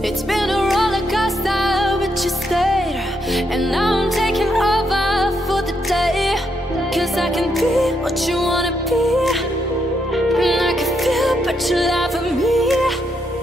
It's been a roller coaster, but you stayed. And now I'm taking over for the day. Cause I can be what you wanna be. And I can feel, but you laugh at me.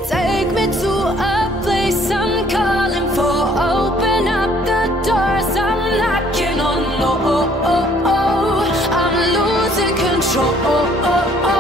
Take me to a place I'm calling for. Open up the doors, I'm knocking on. Oh, oh, oh, oh. I'm losing control.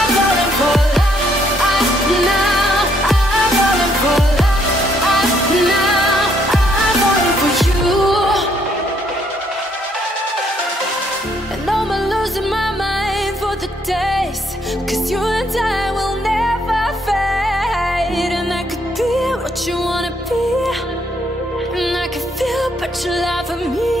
But you at me.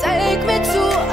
Take me to